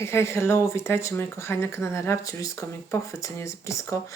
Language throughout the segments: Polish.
Hej, hej, hello, witajcie moi kochani na kanale Rabci, blisko mi pochwycenie jest blisko.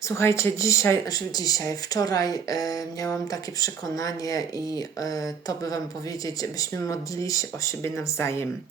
Słuchajcie, dzisiaj, znaczy dzisiaj, wczoraj e, miałam takie przekonanie i e, to by Wam powiedzieć, byśmy modlili się o siebie nawzajem.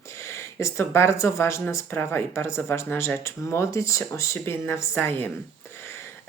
Jest to bardzo ważna sprawa i bardzo ważna rzecz. Modlić się o siebie nawzajem.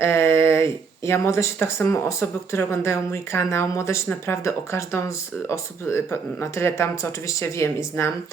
E, ja modlę się tak samo osoby, które oglądają mój kanał. Modlę się naprawdę o każdą z osób, e, na tyle tam, co oczywiście wiem i znam.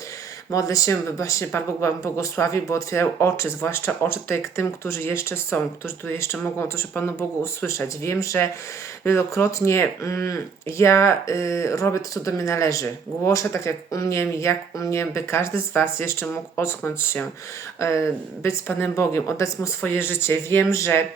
Modlę się, by właśnie Pan Bóg Wam błogosławił, bo otwierał oczy, zwłaszcza oczy tutaj tym, którzy jeszcze są, którzy tu jeszcze mogą coś o Panu Bogu usłyszeć. Wiem, że wielokrotnie mm, ja y, robię to, co do mnie należy. Głoszę tak, jak umiem, jak umiem, by każdy z Was jeszcze mógł ocknąć się, y, być z Panem Bogiem, oddać Mu swoje życie. Wiem, że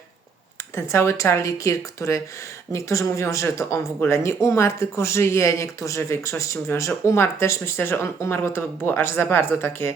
ten cały Charlie Kirk, który niektórzy mówią, że to on w ogóle nie umarł, tylko żyje, niektórzy w większości mówią, że umarł. Też myślę, że on umarł, bo to by było aż za bardzo takie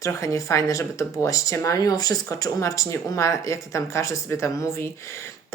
trochę niefajne, żeby to była ściema. Mimo wszystko, czy umarł, czy nie umarł, jak to tam każdy sobie tam mówi,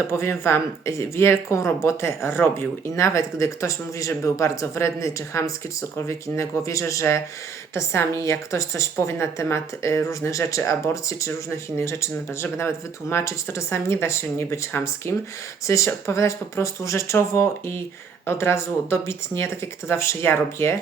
to powiem Wam, wielką robotę robił. I nawet gdy ktoś mówi, że był bardzo wredny, czy chamski, czy cokolwiek innego, wierzę, że czasami jak ktoś coś powie na temat y, różnych rzeczy, aborcji, czy różnych innych rzeczy, żeby nawet wytłumaczyć, to czasami nie da się nie być chamskim. W sensie odpowiadać po prostu rzeczowo i od razu dobitnie, tak jak to zawsze ja robię.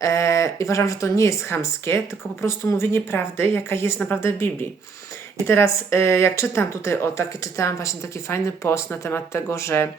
E, I uważam, że to nie jest chamskie, tylko po prostu mówienie prawdy, jaka jest naprawdę w Biblii. I teraz, y, jak czytam tutaj, o takie, czytałam właśnie taki fajny post na temat tego, że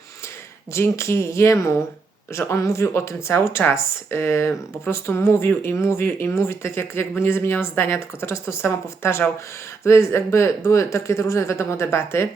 dzięki jemu, że on mówił o tym cały czas, yy, po prostu mówił i mówił i mówił, tak jak, jakby nie zmieniał zdania, tylko cały czas to samo powtarzał. To jest jakby były takie różne, wiadomo, debaty.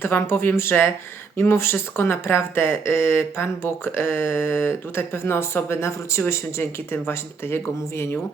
To Wam powiem, że mimo wszystko naprawdę y, Pan Bóg, y, tutaj pewne osoby nawróciły się dzięki tym właśnie tutaj Jego mówieniu.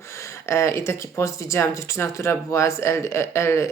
E, I taki post widziałam, dziewczyna, która była z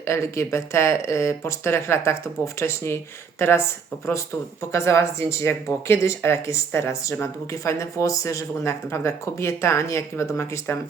LGBT y, po czterech latach, to było wcześniej, teraz po prostu pokazała zdjęcie jak było kiedyś, a jak jest teraz, że ma długie, fajne włosy, że wygląda jak naprawdę kobieta, a nie jak nie wiadomo jakieś tam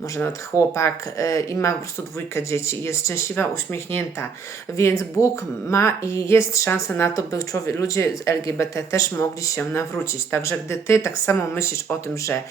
może nawet chłopak y, i ma po prostu dwójkę dzieci jest szczęśliwa, uśmiechnięta. Więc Bóg ma i jest szansa na to, by człowiek, ludzie z LGBT też mogli się nawrócić. Także gdy Ty tak samo myślisz o tym, że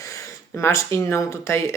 masz inną tutaj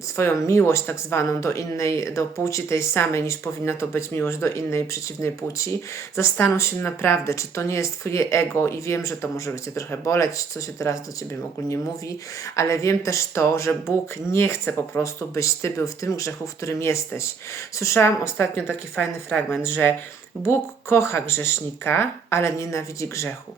y, swoją miłość tak zwaną do innej, do płci tej samej niż powinna to być miłość do innej przeciwnej płci, zastanów się naprawdę, czy to nie jest Twoje ego i wiem, że to może być Cię trochę boleć, co się teraz do Ciebie ogólnie mówi, ale wiem też to, że Bóg nie chce po prostu, byś Ty był w tym grzechu, w którym jesteś. Słyszałam ostatnio taki fajny fragment, że Bóg kocha grzesznika, ale nienawidzi grzechu.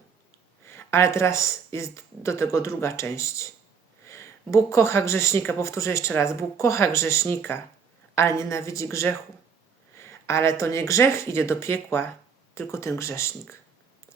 Ale teraz jest do tego druga część Bóg kocha grzesznika, powtórzę jeszcze raz, Bóg kocha grzesznika, ale nienawidzi grzechu. Ale to nie grzech idzie do piekła, tylko ten grzesznik.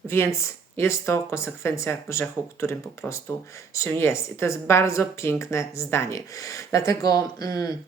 Więc jest to konsekwencja grzechu, którym po prostu się jest. I to jest bardzo piękne zdanie. Dlatego. Mm,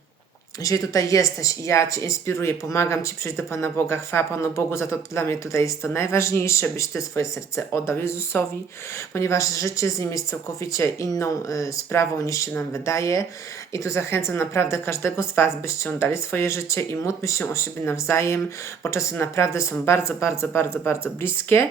jeżeli tutaj jesteś i ja Cię inspiruję, pomagam Ci przyjść do Pana Boga, chwała Panu Bogu, za to dla mnie tutaj jest to najważniejsze, byś Ty swoje serce oddał Jezusowi, ponieważ życie z Nim jest całkowicie inną y, sprawą niż się nam wydaje. I tu zachęcam naprawdę każdego z Was, byście oddali swoje życie i módlmy się o siebie nawzajem, bo czasy naprawdę są bardzo, bardzo, bardzo, bardzo bliskie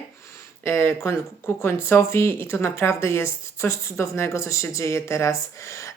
ku końcowi i to naprawdę jest coś cudownego, co się dzieje teraz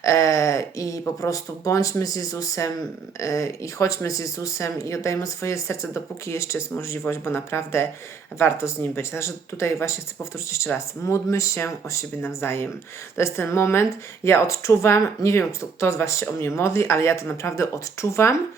E, i po prostu bądźmy z Jezusem e, i chodźmy z Jezusem i oddajmy swoje serce, dopóki jeszcze jest możliwość, bo naprawdę warto z Nim być. Także tutaj właśnie chcę powtórzyć jeszcze raz, módlmy się o siebie nawzajem. To jest ten moment, ja odczuwam, nie wiem kto z Was się o mnie modli, ale ja to naprawdę odczuwam, e,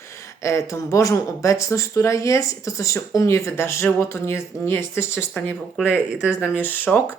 tą Bożą obecność, która jest i to, co się u mnie wydarzyło, to nie, nie jesteście w stanie w ogóle, to jest dla mnie szok,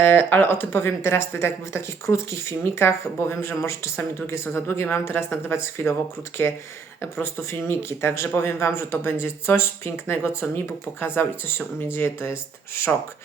E, ale o tym powiem teraz jakby w takich krótkich filmikach, bo wiem, że może czasami długie są za długie. Mam teraz nagrywać chwilowo krótkie e, po prostu filmiki, także powiem Wam, że to będzie coś pięknego, co mi Bóg pokazał i co się u mnie dzieje, to jest szok.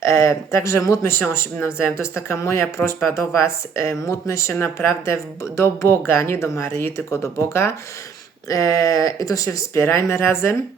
E, także módlmy się o siebie nawzajem. To jest taka moja prośba do Was. E, módlmy się naprawdę w, do Boga, nie do Maryi, tylko do Boga. E, I to się wspierajmy razem.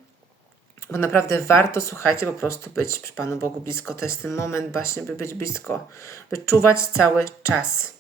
Bo naprawdę warto, słuchajcie, po prostu być przy Panu Bogu blisko. To jest ten moment właśnie, by być blisko, by czuwać cały czas.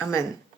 Amen.